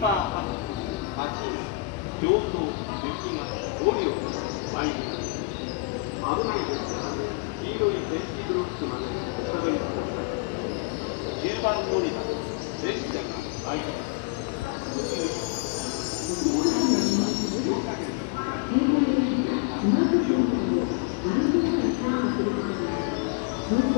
パーハッパチン上等雪が5両参ります危ないですから黄色い電気ブロックまでお下がりください10番乗り場列車が参ります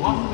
one.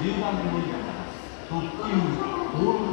10番の山特急登録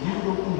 16